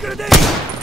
Закрыли!